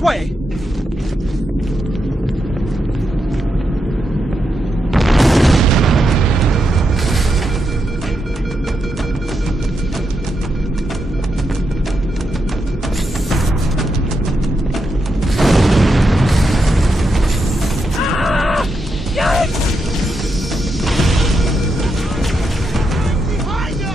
Way!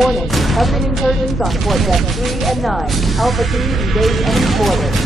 Warning, Covenant incursions on Fort Deck 3 and 9. Alpha Team engage enemy quarters.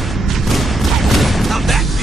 How'd that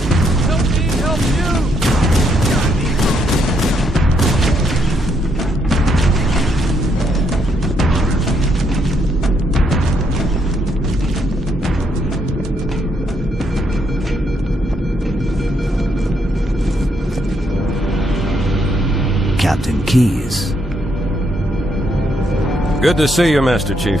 Good to see you, Master Chief.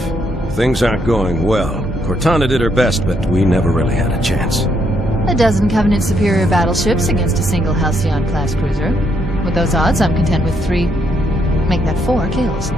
Things aren't going well. Cortana did her best, but we never really had a chance. A dozen Covenant superior battleships against a single Halcyon-class cruiser. With those odds, I'm content with three... make that four kills.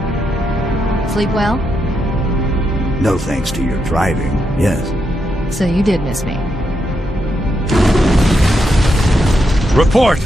Sleep well? No thanks to your driving, yes. So you did miss me. Report!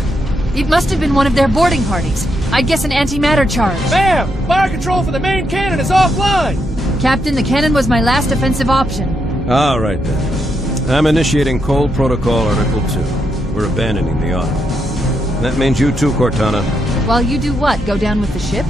It must have been one of their boarding parties. I'd guess an antimatter charge. Ma'am! Fire control for the main cannon is offline! Captain, the cannon was my last offensive option. All right, then. I'm initiating Cole Protocol Article 2. We're abandoning the Autumn. That means you too, Cortana. While you do what? Go down with the ship?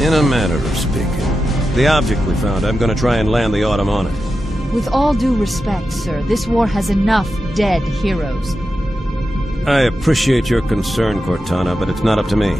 In a manner of speaking. The object we found, I'm gonna try and land the Autumn on it. With all due respect, sir, this war has enough dead heroes. I appreciate your concern, Cortana, but it's not up to me.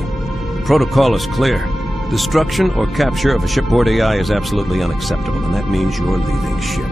Protocol is clear. Destruction or capture of a shipboard AI is absolutely unacceptable, and that means you're leaving ship.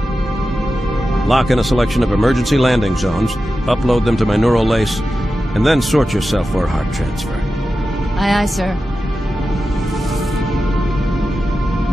Lock in a selection of emergency landing zones, upload them to my neural lace, and then sort yourself for a hard transfer. Aye, aye, sir.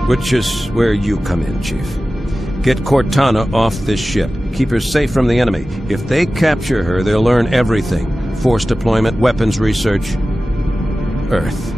Which is where you come in, Chief. Get Cortana off this ship. Keep her safe from the enemy. If they capture her, they'll learn everything. Force deployment, weapons research. Earth.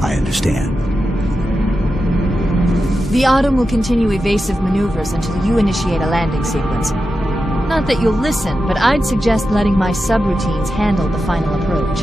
I understand. The Autumn will continue evasive maneuvers until you initiate a landing sequence. Not that you'll listen, but I'd suggest letting my subroutines handle the final approach.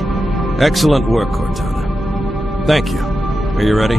Excellent work, Cortana. Thank you. Are you ready?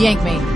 Yank me.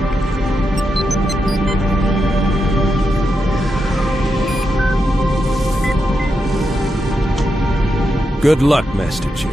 Good luck, Master Chief.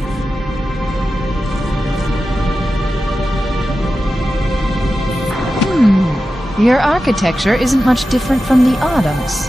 Hmm. Your architecture isn't much different from the Autumn's.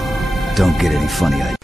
Don't get any funny ideas.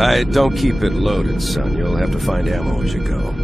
I don't keep it loaded, son. You'll have to find ammo as you go.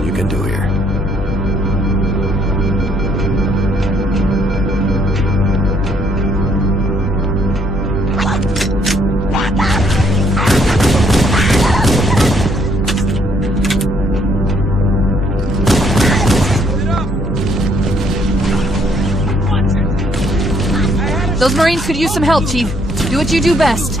Marines could use some help, Chief. Do what you do best.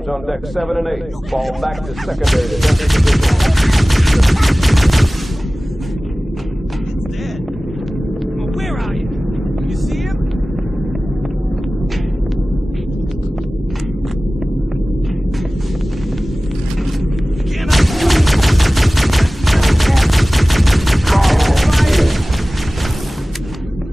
teams on deck 7 and 8 fall back to secondary. Where are you? You see him?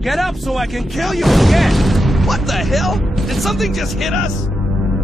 Get up so I can kill you again! What the hell? Did something just hit us?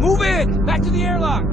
Move in! Back to the airlock!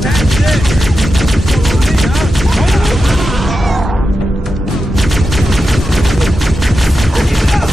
That's it!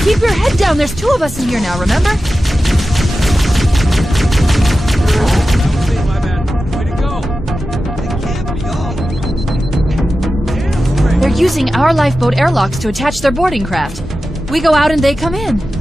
Keep your head down. There's two of us in here now, remember? They're using our lifeboat airlocks to attach their boarding craft. We go out and they come in.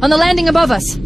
on the landing above us.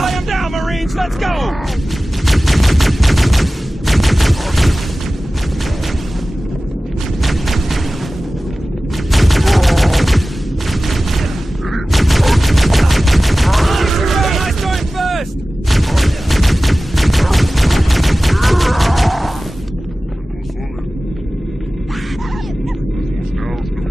Lay them down, Marines! Let's go!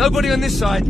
Nobody on this side.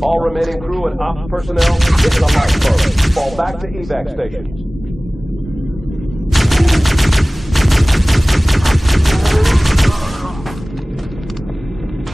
All remaining crew and ops personnel, in the lifeboat. Fall back to evac stations.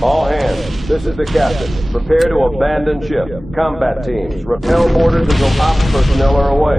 All this is the captain. Prepare to abandon ship. Combat teams, repel boarders until ops personnel are away.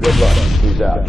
Good luck. He's out.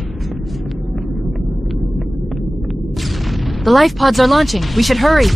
The life pods are launching. We should hurry.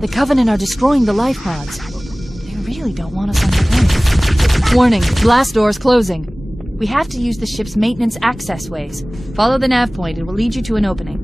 The Covenant are destroying the life pods. They really don't want us on the planet. Warning, blast doors closing. We have to use the ship's maintenance access ways. Follow the nav point, it will lead you to an opening.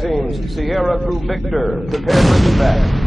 Teams, Sierra Crew Victor, prepare for evac.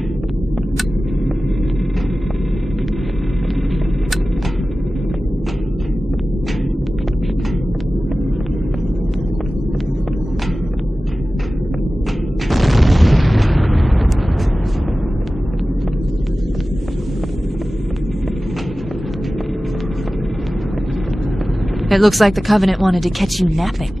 It looks like the Covenant wanted to catch you napping.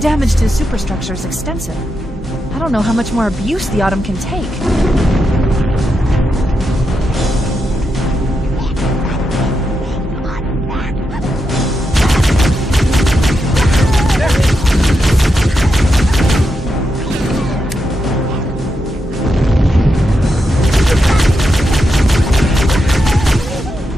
Damage to the superstructure is extensive. I don't know how much more abuse the Autumn can take.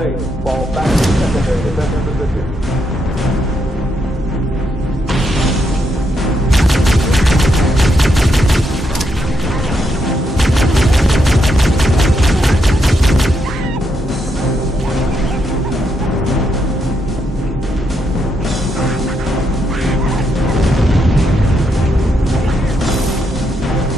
Deck 7 and 8 fall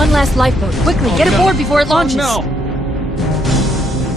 one last lifeboat. Quickly, oh, get aboard before it oh, launches. Oh,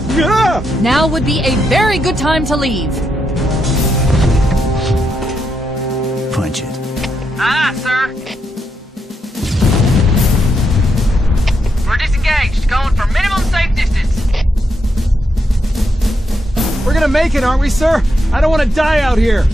no! Yeah! Now would be a very good time to leave. Punch it. Aye, sir. We're disengaged, going for minimum safe distance. We're gonna make it, aren't we, sir? I don't want to die out here!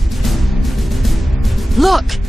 Look!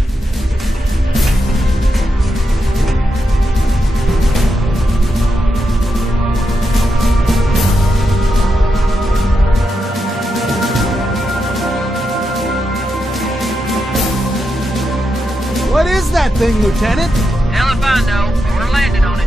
What is that thing, Lieutenant? Hell if I know. We're landing on it.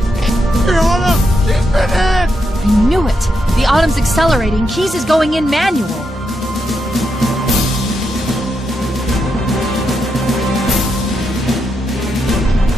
You're on a... Keep it in! I knew it. The Autumn's accelerating. Keyes is going in manual.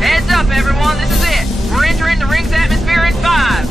Heads up, everyone. This is it. We're entering the ring's atmosphere in five.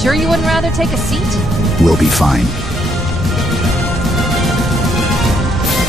Sure you wouldn't rather take a seat? We'll be fine.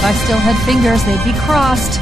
If I still had fingers, they'd be crossed.